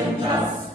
and us.